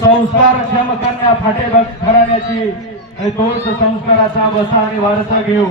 संस्कारक्षम कन्या फाटे घराण्याची आणि तोच संस्काराचा वसा आणि वारसा घेऊ.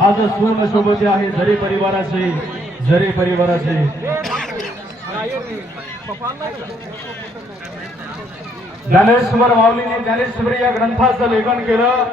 आज सून सोबती आहे. जरी परिवाराचे जरी परिवाराचे. ज्ञानेश्वर माऊलीने ज्ञानेश्वरी या ग्रंथाचं लेखन केलं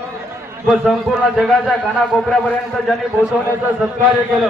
व संपूर्ण जगाच्या कानाकोपऱ्यापर्यंत ज्यांनी पोहोचवण्याचं सत्कार्य केलं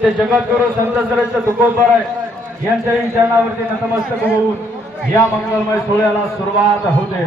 ते जगद्गुरु संत श्रेष्ठ तुकोबर आहे यांच्याही चरणावरती नतमस्तक होऊन या मंगलमय सोहळ्याला सुरुवात होते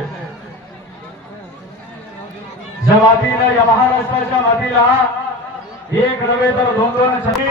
ज्या मातीनं या महाराष्ट्राच्या मातीला एक नव्हे तर दोन दोन छत्री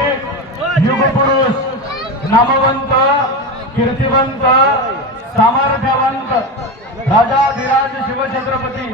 युगपुरुष नामवंत कीर्तिवंत सामर्थ्यवंत राजा राजाधिराज शिवछत्रपती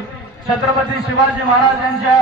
छत्रपती शिवाजी महाराज यांच्या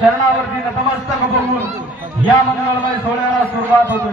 चरणावरती नतमस्तक होऊन या मंगलमय सोहळ्याला सुरुवात होते.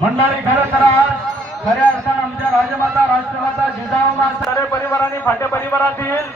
मंडळी खरं तर आज खऱ्या अर्थानं आमच्या राजमाता राष्ट्रमाता जिजाऊमा सारे परिवारांनी फाटे परिवारातील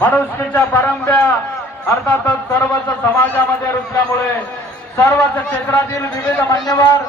माणुसकीच्या परंब्या अर्थातच सर्वच समाजामध्ये रुजल्यामुळे सर्वच क्षेत्रातील विविध मान्यवर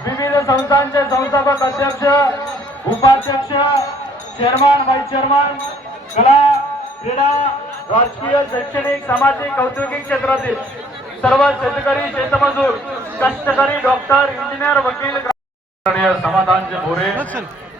विविध संस्थांचे संस्थापक अध्यक्ष उपाध्यक्ष चेअरमन व्हाईस चेअरमन कला क्रीडा राजकीय शैक्षणिक सामाजिक औद्योगिक क्षेत्रातील सर्व शेतकरी शेतमजूर कष्टकरी डॉक्टर इंजिनियर वकील समाधानचे मोरे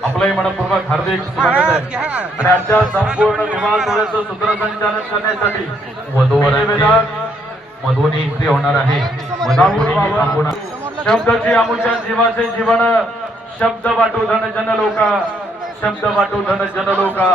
आपलंही मनपूर्वक हार्दिक स्वागत आहे. आणि संपूर्ण विमान सोहळ्याचं सूत्रसंचालन करण्यासाठी वधूवरांची मधुनी इथे होणार आहे. शब्दची थांबवणार अमुच्या जीवाचे जीवन शब्द वाटू धन जन लोका शब्द वाटू धन जन लोका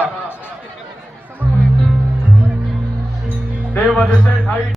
देव दिसे ठाई.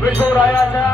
विठुरायाच्या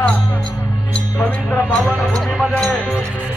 पवित्र पावन भूमीमध्ये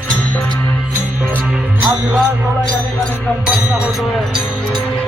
हा विवाह सोहळा या ठिकाणी संपन्न होतोय.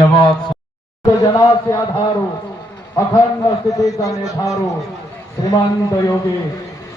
धन्यवाद। जनाचे आधारो अखंड स्थितीचा निर्धारो श्रीमंत योगी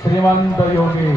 श्रीमंत योगी।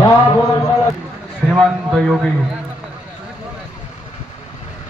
या गोविंदाला- श्रीमंत योगी।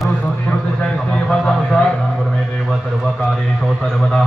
संस्कृतीच्या इतिहासानुसार गुरुमे देव सर्व कार्येषु सर्वदा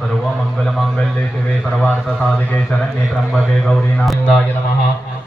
सर्व मंगल मांगल्ये शिवे सर्वार्थ साधिके शरण्ये त्र्यंबके गौरी नारायणाय नमः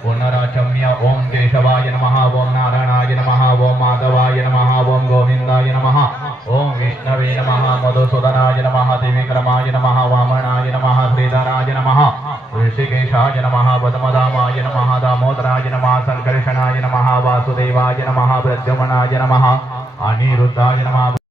ओम नराचम्य ओम केशवाय नमः। ऋषिकेशाय नमः पद्मदामाय नमः दामोदराय नमः सङ्कर्षणाय नमः वासुदेवाय नमः प्रद्युमनाय नमः अनिरुद्धाय नमः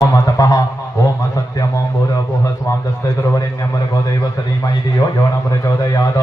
ओम तपः ओम सत्यम ओम भूरभुः स्वां दस्ते गुरुवरेण्यं भर्गो देवस्य धियो यो न प्रचोदयात्।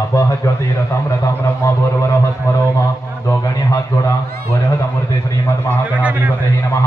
अपः ज्योतिरसमृतं ब्रह्म भूर्वरः स्मरोम मा दोघांनी हात जोडा वरहत मूर्ती श्रीमद महागणाधिपते नमः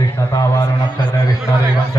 विष्णता वारु नक्षत्र विष्णुदेवंच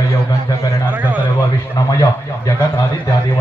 योगंच करणंच सर्व विष्णमय जगत आदित्यादि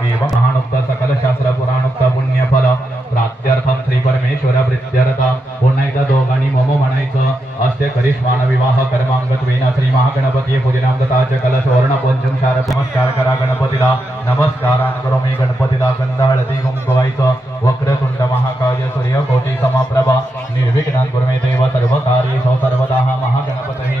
एवं महानुक्त सकल शास्त्र पुराणोक्त पुण्यफल। प्राप्त्यर्थम श्री परमेश्वर प्रित्यर्थ। पुन्हा एकदा दोघांनी मम म्हणायचं। अस्य करिष्मान विवाह कर्मांगत्वेन श्री महागणपती पूजनांगताच कलश वर्ण पंचम शार नमस्कार करा गणपतीला। नमस्कारान करो मी गणपतीला गंध हळदी कुंकवायचं वक्रतुंड महाकाय सूर्य कोटी समप्रभा निर्विघ्नान गुरुमे देव सर्व कार्येषु सर्वदा महागणपतये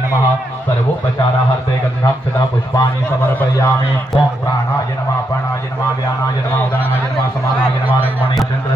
नमः। सर्वोपचारार्थे गंधाक्षता पुष्पाणि समर्पयामि। ॐ प्राणाय नमः प्राणाय नमः व्यानाय नमः उदानाय नमः समानाय नमः रङ्मणे चन्द्र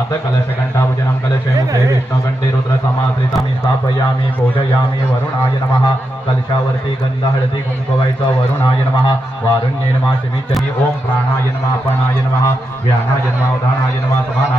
अथ कलशघण्टाभुजनं कलशे मुखे विष्णुकण्ठे रुद्रसमाश्रितामि स्थापयामि पूजयामि वरुणाय नमः। कलशावरती गंध हळदी कुंकवायचं वरुणाय नमः। वारुण्ये नमः शमिचमी ओम प्राणाय नमः प्राणाय नमः व्यानाय नमः उदानाय नमः समानाय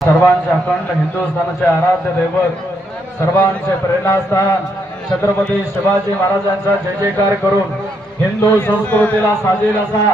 सर्वांचे अखंड हिंदुस्थानाचे आराध्य दैवत सर्वांचे प्रेरणास्थान छत्रपती शिवाजी महाराजांचा जय जयकार करून हिंदू संस्कृतीला साजेल असा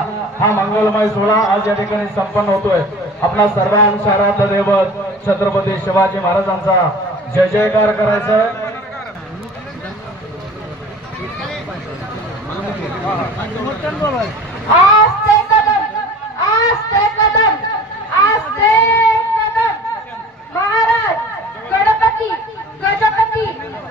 हा मंगलमय सोहळा आज या ठिकाणी संपन्न होतोय. आपला सर्वांचे आराध्य दैवत छत्रपती शिवाजी महाराजांचा जय जयकार करायचा आहे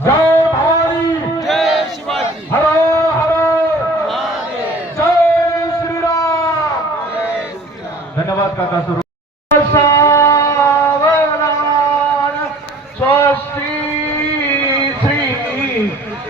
भवानी। जय शिवाजी। हर हर। जय श्रीराम। धन्यवाद काका सुरू। स्वस्ती श्री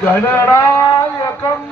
गणरायकं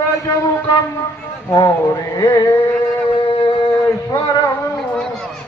रजमुखं मोरेश्वरं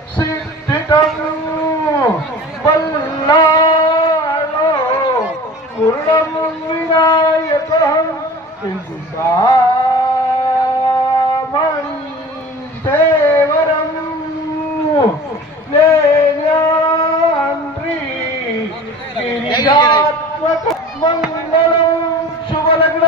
सिद्धितं बल्लाळो पूर्णं विनायकं लेण्यान्द्री गिरिजात्मक मंगलम शुभलग्न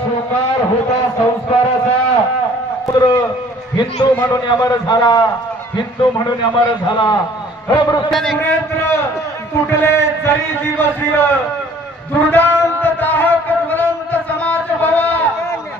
शृंगार होता संस्काराचा पुत्र हिंदू म्हणून अमर झाला हिंदू म्हणून अमर झाला. अमृतनेत्र फुटले जरी जीव शिर दृढांत दाहक ज्वलंत समाज भवा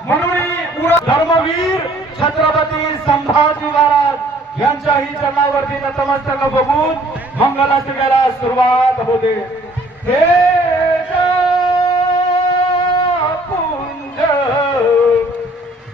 म्हणून धर्मवीर छत्रपती संभाजी महाराज यांच्या ही चरणावरती नतमस्तक बघून मंगलाष्टकाला सुरुवात होते. हे पुंज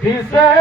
दिसे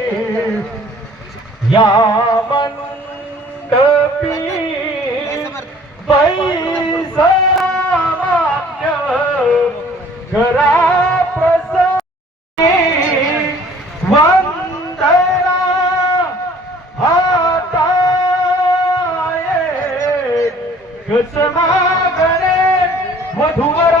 વંશમાં ગણેશ વધુવરા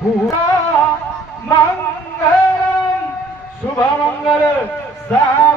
ભૂરા મંગલ શુભ મંગલ સા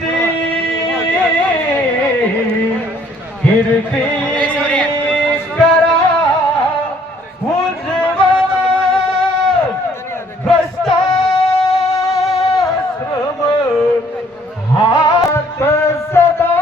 गतिती कीर्ती करा उज्ज्वल भ्रष्टाश्रम हात सदा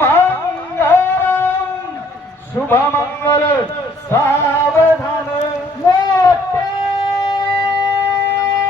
मंगलम शुभमंगल।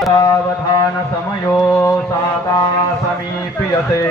सावधानसमयो सादा समीप्यते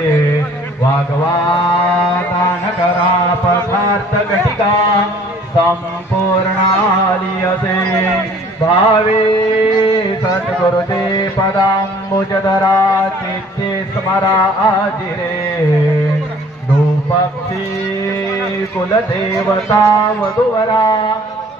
वाग्वादान करा पदार्थ भावे सद्गुरुते पदाम्बुजधरा चित्ते स्मरा आजिरे। धूपक्षी कुलदेवता वधुवरा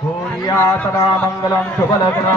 भूया सदा मङ्गलं शुभलग्न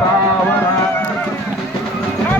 सावरा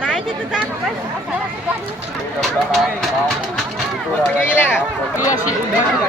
नाही तिथं जा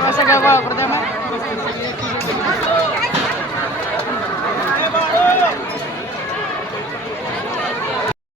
असं